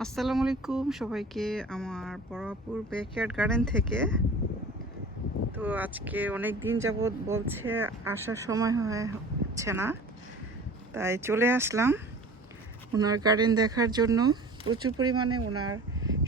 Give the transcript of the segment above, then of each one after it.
আসসালামু আলাইকুম সবাইকে আমার বড়াপুর ব্যাকয়ার্ড গার্ডেন থেকে। তো আজকে অনেক দিন যাবৎ বলছে আসার সময় হচ্ছে না। তাই চলে আসলাম ওনার গার্ডেন দেখার জন্য। প্রচুর পরিমাণে ওনার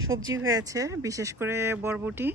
সবজি হয়েছে, বিশেষ করে বরবটি।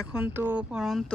এখন তো পরন্ত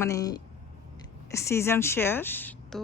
মানে সিজন শেষ, তো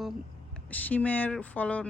শিমের ফলন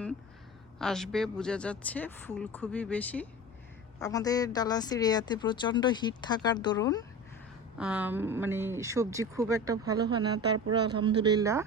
আসবে, বোঝা যাচ্ছে ফুল খুবই বেশি। আমাদের ডালাস এরিয়াতে প্রচণ্ড হিট থাকার দরুন মানে সবজি খুব একটা ভালো হয় না। তারপরে আলহামদুলিল্লাহ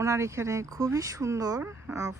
ওনার এখানে খুবই সুন্দর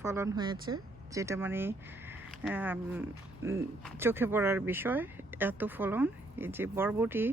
ফলন হয়েছে, যেটা মানে চোখে পড়ার বিষয়, এত ফলন। এই যে বরবটি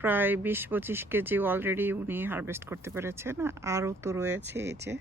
প্রায় বিশ পঁচিশ কেজি অলরেডি উনি হারভেস্ট করতে পেরেছেন। আরও তো রয়েছে, এই যে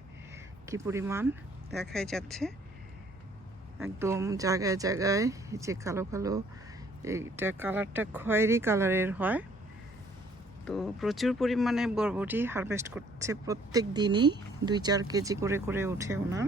কী পরিমাণ দেখাই যাচ্ছে। একদম জায়গায় জায়গায় এই যে কালো কালো, এইটা কালারটা খয়েরি কালারের হয়। তো প্রচুর পরিমাণে বরবটি হারভেস্ট করছে প্রত্যেক দিনই, দুই চার কেজি করে করে ওঠে ওনার।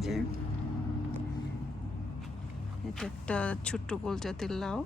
যে, এটা একটা ছোট্ট গোল জাতের লাউ।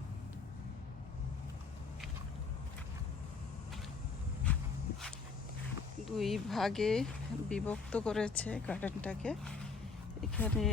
দুই ভাগে বিভক্ত করেছে গার্ডেনটাকে এখানে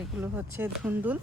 এগুলো হচ্ছে ধুন্দুল,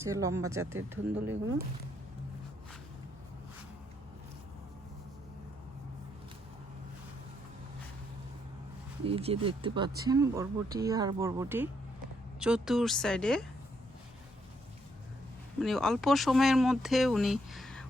যে লম্বা জাতের ধুন্দুল এগুলো। এই যে দেখতে পাচ্ছেন বরবটি আর বরবটি, চতুর সাইডে মানে অল্প সময়ের মধ্যে উনি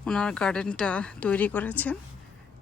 ওনার গার্ডেনটা তৈরি করেছেন।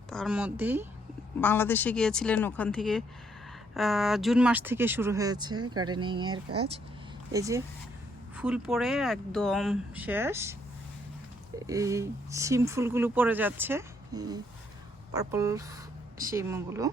তার মধ্যেই বাংলাদেশে গিয়েছিলেন, ওখান থেকে জুন মাস থেকে শুরু হয়েছে গার্ডেনিংয়ের কাজ। এই যে ফুল পরে একদম শেষ। এই শিম ফুলগুলো পরে যাচ্ছে, এই পার্পল শিমগুলো।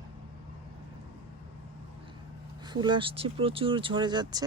ফুল আসছে প্রচুর, ঝরে যাচ্ছে।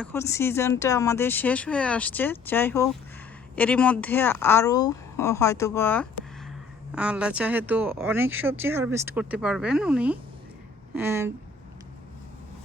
এখন সিজনটা আমাদের শেষ হয়ে আসছে। যাই হোক, এরই মধ্যে আরও হয়তোবা আল্লাহ চাহে তো অনেক সবজি হারভেস্ট করতে পারবেন উনি।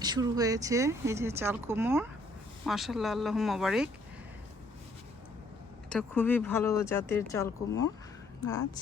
শুরু হয়েছে এই যে চাল কোমর মাসাল্লাহ আল্লাহ মোবারিক। এটা খুবই ভালো জাতের চাল কোমর গাছ।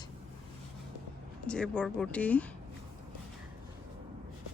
যে বরবটি।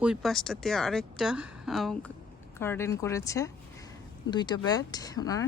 ওই পাশটাতে আরেকটা গার্ডেন করেছে। দুইটা ব্যাট ওনার।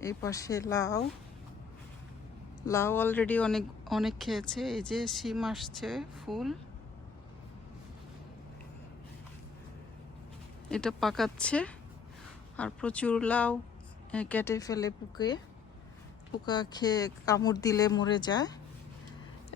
এই পাশে লাউ। লাউ অলরেডি অনেক অনেক খেয়েছে। এই যে শিম আসছে ফুল। এটা পাকাচ্ছে। আর প্রচুর লাউ কেটে ফেলে পুকে। পোকা খেয়ে কামড় দিলে মরে যায়।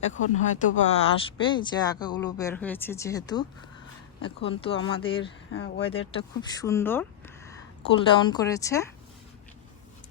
এখন হয়তো বা আসবে যে আঁকাগুলো বের হয়েছে যেহেতু। এখন তো আমাদের ওয়েদারটা খুব সুন্দর। কুল ডাউন করেছে।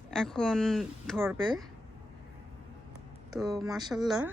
এখন ধরবে। তো মাসাল্লাহ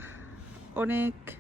অনেক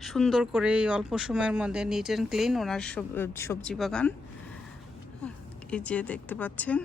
সুন্দর করে এই অল্প সময়ের মধ্যে নিট অ্যান্ড ক্লিন ওনার সব- সবজি বাগান। এই যে দেখতে পাচ্ছেন,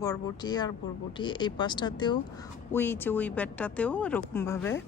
বরবটি আর বরবটি। এই পাশটাতেও, ওই যে ওই ব্যাটটাতেও এরকমভাবে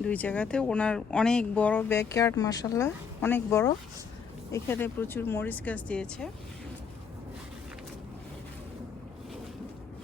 দুই জায়গাতে। ওনার অনেক বড় ব্যাকয়ার্ড মাসাল্লাহ অনেক বড়। এখানে প্রচুর মরিচ গাছ দিয়েছে।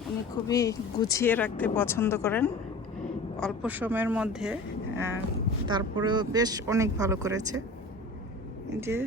উনি খুবই গুছিয়ে রাখতে পছন্দ করেন। অল্প সময়ের মধ্যে তারপরেও বেশ অনেক ভালো করেছে। যে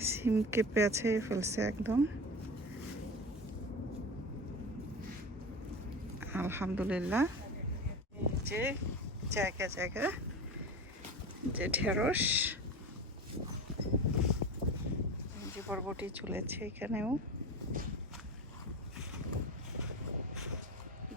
সিমকে পেঁচে ফেলছে একদম। আলহামদুলিল্লাহ। যে জায়গা জায়গা, যে ঢেঁড়স। যে বরবটি চলেছে এখানেও।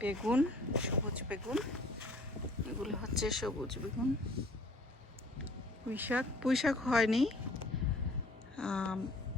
বেগুন, সবুজ বেগুন। এগুলো হচ্ছে সবুজ বেগুন। পুঁই শাক, পুঁই হয়নি।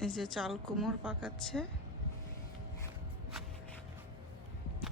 এই যে চাল কুমড় পাকাচ্ছে।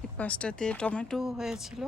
এই পাশটাতে টমেটো হয়েছিল।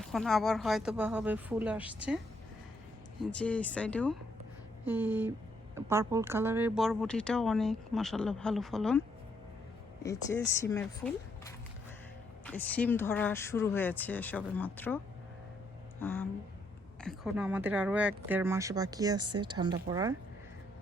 এখন আবার হয়তো বা হবে ফুল আসছে। যে এই সাইডেও এই পার্পল কালারের বরবটিটাও অনেক মাসাল্লাহ ভালো ফলন। এই যে সিমের ফুল। সিম ধরা শুরু হয়েছে সবে মাত্র। এখন আমাদের আরও এক দেড় মাস বাকি আছে ঠান্ডা পড়ার।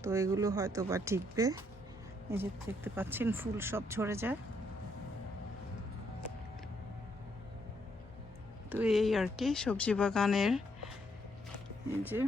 তো এগুলো হয়তো বা টিকবে এই যে দেখতে পাচ্ছেন, ফুল সব ঝরে যায়। তো এই আর কি, সবজি বাগানের এই যে,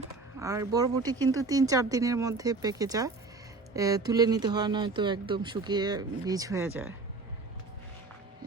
আর বরবটি কিন্তু তিন চার দিনের মধ্যে পেকে যায়। তুলে নিতে হয়, নয়তো একদম শুকিয়ে বীজ হয়ে যায়।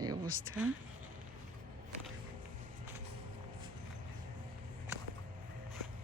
এই অবস্থা।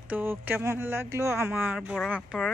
তো কেমন লাগল আমার বড় আপার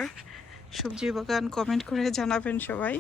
সবজি বাগান কমেন্ট করে জানাবেন সবাই।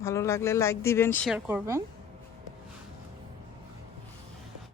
ভালো লাগলে লাইক দিবেন শেয়ার করবেন।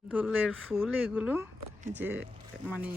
ধুলের ফুল এগুলো যে মানে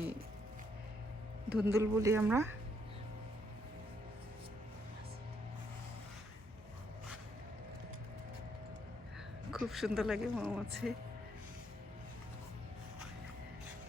ধুন্দুল বলি আমরা। খুব সুন্দর লাগে মৌমাছি।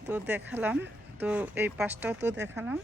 তো দেখালাম, তো এই পাশটাও তো দেখালাম।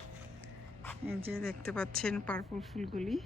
এই যে দেখতে পাচ্ছেন পার্পল ফুলগুলি।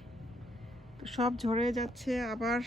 তো সব ঝরে যাচ্ছে, আবার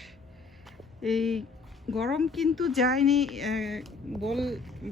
এই গরম কিন্তু যায়নি বল,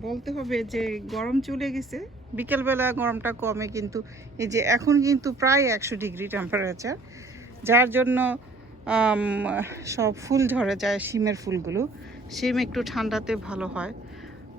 বলতে হবে যে গরম চলে গেছে। বিকেলবেলা গরমটা কমে কিন্তু, এই যে এখন কিন্তু প্রায় একশো ডিগ্রি টেম্পারেচার যার জন্য সব ফুল ঝরে যায়, শিমের ফুলগুলো। শিম একটু ঠান্ডাতে ভালো হয়।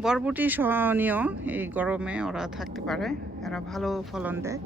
বরবটি সহনীয় এই গরমে ওরা থাকতে পারে, এরা ভালো ফলন দেয়।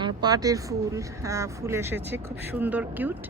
আর পাটের ফুল ফুল এসেছে, খুব সুন্দর, কিউট।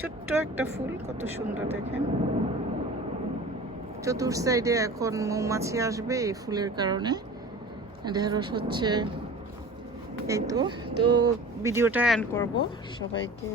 ছোট্ট একটা ফুল, কত সুন্দর দেখেন। চতুর সাইডে এখন মৌমাছি আসবে এই ফুলের কারণে। ঢেঁড়স হচ্ছে, এই তো। তো ভিডিওটা এন্ড করব। সবাইকে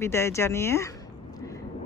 বিদায় জানিয়ে।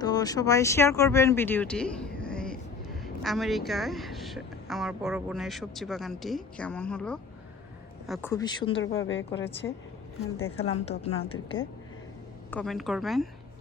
তো সবাই শেয়ার করবেন ভিডিওটি। আমেরিকায় আমার বড় বোনের সবজি বাগানটি কেমন হলো? খুবই সুন্দরভাবে করেছে। দেখালাম তো আপনাদেরকে। কমেন্ট করবেন।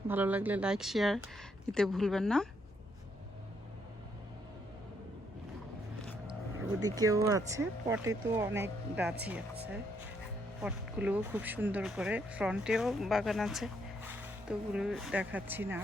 ভালো লাগলে লাইক শেয়ার দিতে ভুলবেন না। ওদিকেও আছে। পটে তো অনেক গাছই আছে। পটগুলো খুব সুন্দর করে ফ্রন্টেও বাগান আছে। তো দেখাচ্ছি না।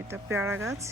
এটা পেয়ারা গাছ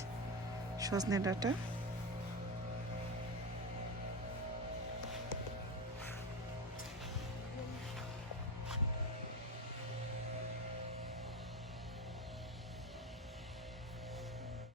সজনে ডাঁটা।